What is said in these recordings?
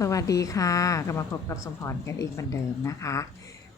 สวัสดีค่ะกลับมาพบกับสมพรกันอีกเหมือนเดิมนะคะ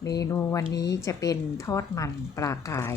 เมนูวันนี้จะเป็นทอดมันปลากาย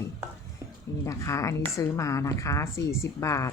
นี่นะคะ อันนี้ซื้อมานะคะ 40 บาท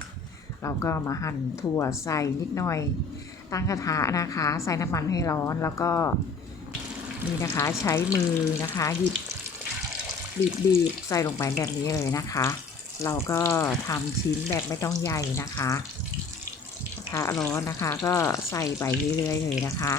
เราก็มาหั่นถั่วใส่นิดหน่อย ตั้งกระทะนะคะ ใส่น้ำมันให้ร้อนแล้วก็นี่นะคะใช้มือนะคะหยิบบีบบีบใส่ลงไปแบบนี้เลยนะคะ เราก็ทำชิ้นแบบไม่ต้องใหญ่นะคะ ระทะร้อนนะคะ ก็ใส่ไปเรื่อยๆเลยนะคะ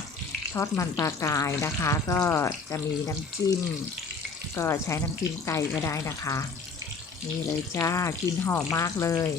ทอดมันปลากายนะคะ ก็จะมีน้ำจิ้ม ก็ใช้น้ำจิ้มไก่ก็ได้นะคะ นี่เลยจ้ากินหอมมากเลย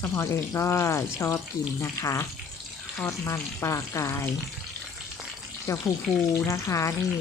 สมพรเองก็ชอบกินนะคะ ทอดมันปลากาย จะฟูๆนะคะนี่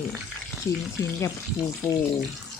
ชิ้นชิ้นจะฟู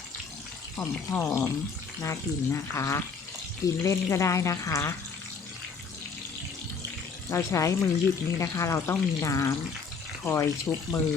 ๆหอมๆน่ากินนะคะ กินเล่นก็ได้นะคะ เราใช้มือหยิบนี้นะคะ เราต้องมีน้ำคอยชุบมือ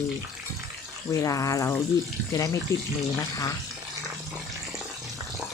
เวลาเราหยิบจะได้ไม่ติดมือนะคะ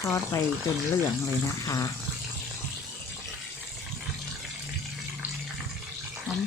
ทอดไปจนเหลืองเลยนะคะ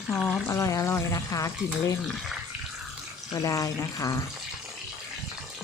หอมๆอร่อยๆนะคะ กินเล่นก็ได้นะคะ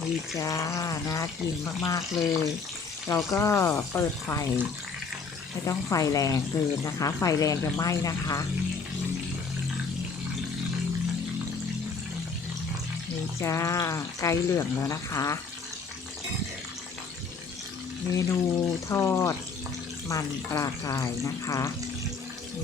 ดีจ้าน่ากินมาก ๆ เลย เราก็เปิดไฟ ไม่ต้องไฟแรงเกินนะคะ ไฟแรงจะไหม้นะคะนี่จ้าไก่เหลืองแล้วนะคะ เมนูทอด มันปลากายนะคะ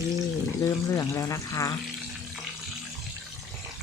นี่เริ่มเหลืองแล้วนะคะ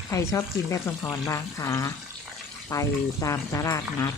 ใครชอบกินแบบสมพรบ้างคะไปตามตลาดนัด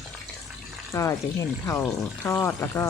ก็จะเห็นเขาทอดแล้วก็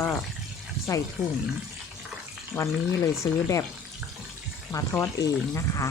ใส่ถุง วันนี้เลยซื้อแบบมาทอดเองนะคะ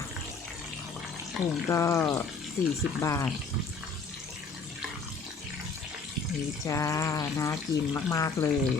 ถุงก็40บาท นี่จ้า น่ากินมาก ๆ เลย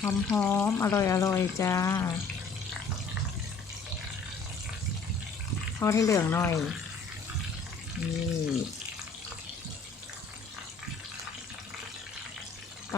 หอมๆอร่อยๆจ้า ทอดให้เหลืองหน่อย นี่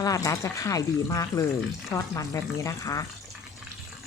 ลาดนัดจะขายดีมากเลย ทอดมันแบบนี้นะคะ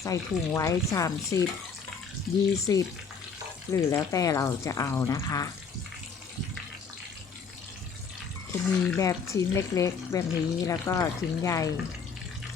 ใส่ถุงไว้สามสิบยี่สิบหรือแล้วแต่เราจะเอานะคะ จะมีแบบชิ้นเล็กๆ แบบนี้แล้วก็ชิ้นใหญ่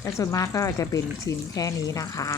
แต่ส่วนมากก็จะเป็นชิ้นแค่นี้นะคะ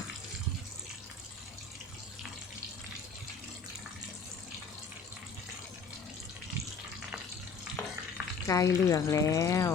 ไก่เหลืองแล้ว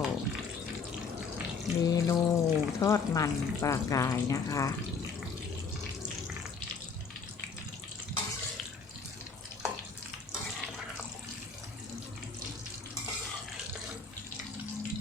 เมนูทอดมันปลากายนะคะ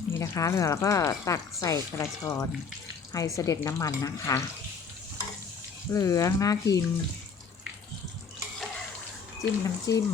นี่นะคะเหลือแล้วก็ตักใส่กระชอนให้เสด็จน้ำมันนะคะ เหลืองน่ากิน จิ้มน้ำจิ้ม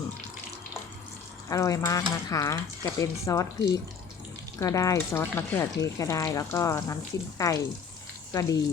อร่อยมากนะคะ จะเป็นซอสพริก ก็ได้ซอสมะเขือเทศก็ได้ แล้วก็น้ำจิ้มไก่ก็ดี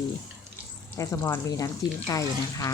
แต่สมอนมีน้ำจิ้มไก่นะคะ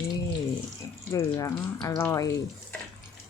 นี่เหลืองอร่อย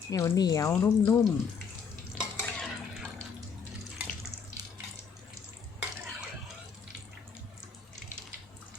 เหนียวเหนียวนุ่มนุ่ม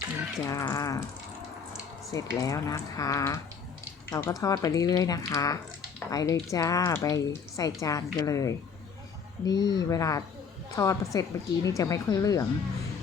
นี่จ้าเสร็จแล้วนะคะ เราก็ทอดไปเรื่อยๆนะคะ ไปเลยจ้าไปใส่จานกันเลย นี่เวลาทอดเสร็จเมื่อกี้นี่จะไม่ค่อยเหลือง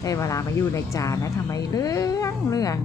แต่เวลามาอยู่ในจานนะทำไมเหลืองเหลือง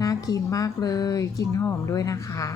น่ากินมากเลยกลินหอมด้วยนะคะ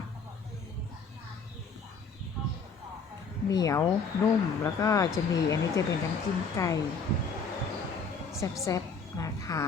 เหนียวนุ่มแล้วก็จะมีอันนี้จะเป็นน้ำจิ้มไก่แซ่บๆนะคะ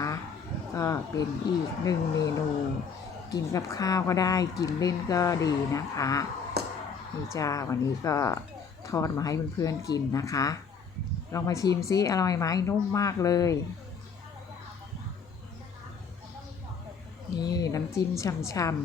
ก็เป็นอีกหนึ่งเมนู กินกับข้าวก็ได้กินเล่นก็ดีนะคะ นี่จ้าวันนี้ก็ทอดมาให้เพื่อนๆกินนะคะ ลองมาชิมซิอร่อยไหมนุ่มมากเลย นี่น้ำจิ้มช่ำ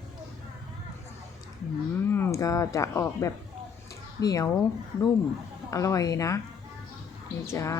ๆอืมก็จะออกแบบเหนียวนุ่มอร่อยนะ นี่จ้า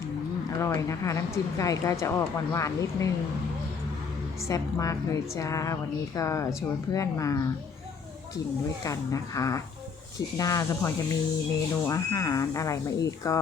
อืมอร่อยนะคะ น้ำจิ้มไก่ก็จะออกหวานๆนิดนึง แซ่บมากเลยจ้า วันนี้ก็ชวนเพื่อนมากินด้วยกันนะคะ คลิปหน้าสมพรจะมีเมนูอาหารอะไรมาอีกก็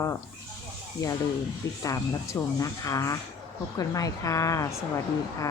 อย่าลืมติดตามรับชมนะคะ พบกันใหม่ค่ะ สวัสดีค่ะ